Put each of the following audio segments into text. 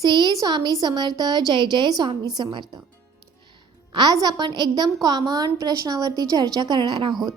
श्री स्वामी समर्थ जय जय स्वामी समर्थ. आज आपण एकदम कॉमन प्रश्नावरती चर्चा करणार आहोत.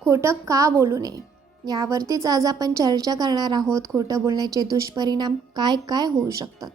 खोटं का बोलू नये? यावरतीच आज आपण चर्चा करणार आहोत खोटं बोलण्याचे दुष्परिणाम काय काय होऊ शकतात.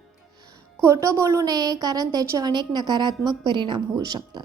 खोटं बोलू नये कारण त्याचे अनेक नकारात्मक परिणाम होऊ शकतात.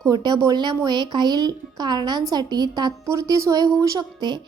खोटं बोलण्यामुळे काही कारणांसाठी तात्पुरती सोय होऊ शकते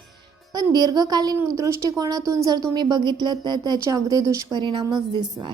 पण दीर्घकालीन दृष्टिकोनातून जर तुम्ही बघितलं तर त्याचे अगदी दुष्परिणामच दिसणार.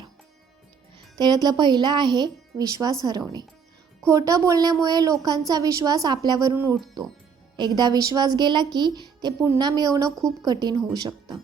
त्याच्यातलं पहिलं आहे विश्वास हरवणे. खोटं बोलण्यामुळे लोकांचा विश्वास आपल्यावरून उठतो. एकदा विश्वास गेला की ते पुन्हा मिळवणं खूप कठीण होऊ शकतं.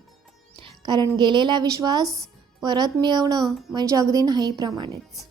कारण गेलेला विश्वास परत मिळवणं म्हणजे अगदी नाहीप्रमाणेच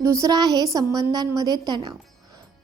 दुसरं आहे संबंधांमध्ये तणाव.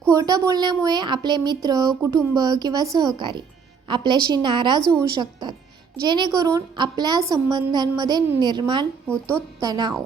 खोटं बोलण्यामुळे आपले मित्र कुटुंब किंवा सहकारी आपल्याशी नाराज होऊ शकतात जेणेकरून आपल्या संबंधांमध्ये निर्माण होतो तणाव.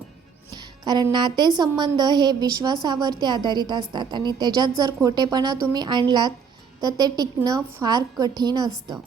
कारण नातेसंबंध हे विश्वासावरती आधारित असतात आणि त्याच्यात जर खोटेपणा तुम्ही आणलात तर ते टिकणं फार कठीण असतं.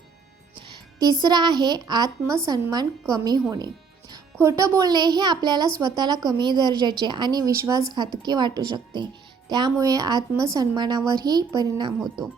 तिसरं आहे आत्मसन्मान कमी होणे. खोटं बोलणे हे आपल्याला स्वतःला कमी दर्जाचे आणि विश्वासघातकी वाटू शकते. त्यामुळे आत्मसन्मानावरही परिणाम होतो.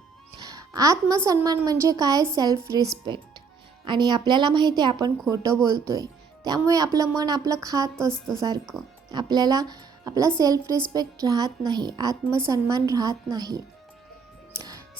आत्मसन्मान म्हणजे काय? सेल्फ रिस्पेक्ट आणि आपल्याला माहिती आहे आपण खोटं बोलतो आहे त्यामुळे आपलं मन आपलं खात असतं सारखं. आपल्याला आपला सेल्फ रिस्पेक्ट राहत नाही आत्मसन्मान राहत नाही.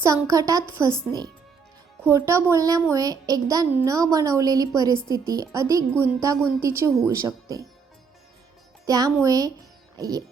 संकटात फसणे. खोटं बोलण्यामुळे एकदा न बनवलेली परिस्थिती अधिक गुंतागुंतीची होऊ शकते. त्यामुळे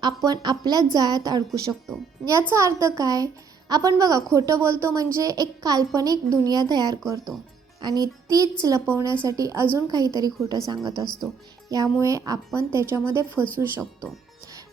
आपण आपल्याच जाळ्यात अडकू शकतो. याचा अर्थ काय? आपण बघा खोटं बोलतो म्हणजे एक काल्पनिक दुनिया तयार करतो आणि तीच लपवण्यासाठी अजून काहीतरी खोटं सांगत असतो. यामुळे आपण त्याच्यामध्ये फसू शकतो.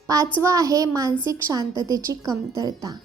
पाचवं आहे मानसिक शांततेची कमतरता.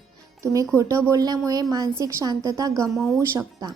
तुम्ही खोटं बोलल्यामुळे मानसिक शांतता गमावू शकता.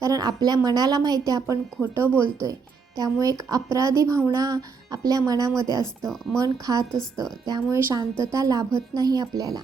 कारण आपल्या मनाला माहिती आहे आपण खोटं बोलतो आहे त्यामुळे एक अपराधी भावना आपल्या मनामध्ये असतं मन खात असतं. त्यामुळे शांतता लाभत नाही आपल्याला.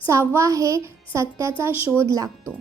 सहावा आहे सत्याचा शोध लागतो.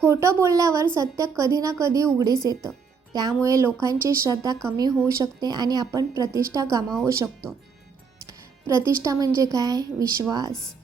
खोटं बोलल्यावर सत्य कधी ना कधी उघडीस येतं. त्यामुळे लोकांची श्रद्धा कमी होऊ शकते आणि आपण प्रतिष्ठा गमावू शकतो. प्रतिष्ठा म्हणजे काय? विश्वास.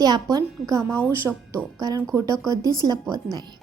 ते आपण गमावू शकतो कारण खोटं कधीच लपवत नाही.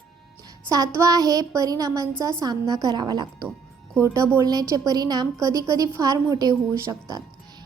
सातवा आहे परिणामांचा सामना करावा लागतो. खोटं बोलण्याचे परिणाम कधीकधी फार मोठे होऊ शकतात.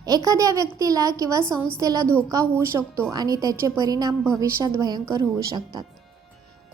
एखाद्या व्यक्तीला किंवा संस्थेला धोका होऊ शकतो आणि त्याचे परिणाम भविष्यात भयंकर होऊ शकतात.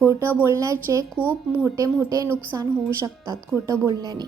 खोटं बोलण्याचे खूप मोठे मोठे नुकसान होऊ शकतात खोटं बोलण्याने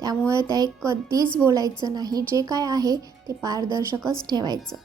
त्यामुळे ते कधीच बोलायचं नाही जे काय आहे ते पारदर्शकच ठेवायचं.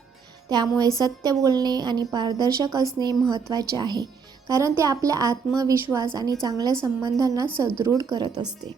त्यामुळे सत्य बोलणे आणि पारदर्शक असणे महत्त्वाचे आहे कारण ते आपल्या आत्मविश्वास आणि चांगल्या संबंधांना सदृढ करत असते.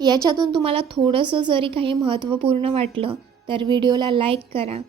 याच्यातून तुम्हाला थोडंसं जरी काही महत्त्वपूर्ण वाटलं तर व्हिडिओला लाईक करा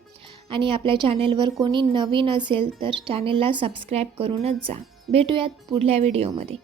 आणि आपल्या चॅनेलवर कोणी नवीन असेल तर चॅनेलला सबस्क्राईब करूनच जा. भेटूयात पुढल्या व्हिडिओमध्ये.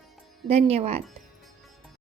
धन्यवाद.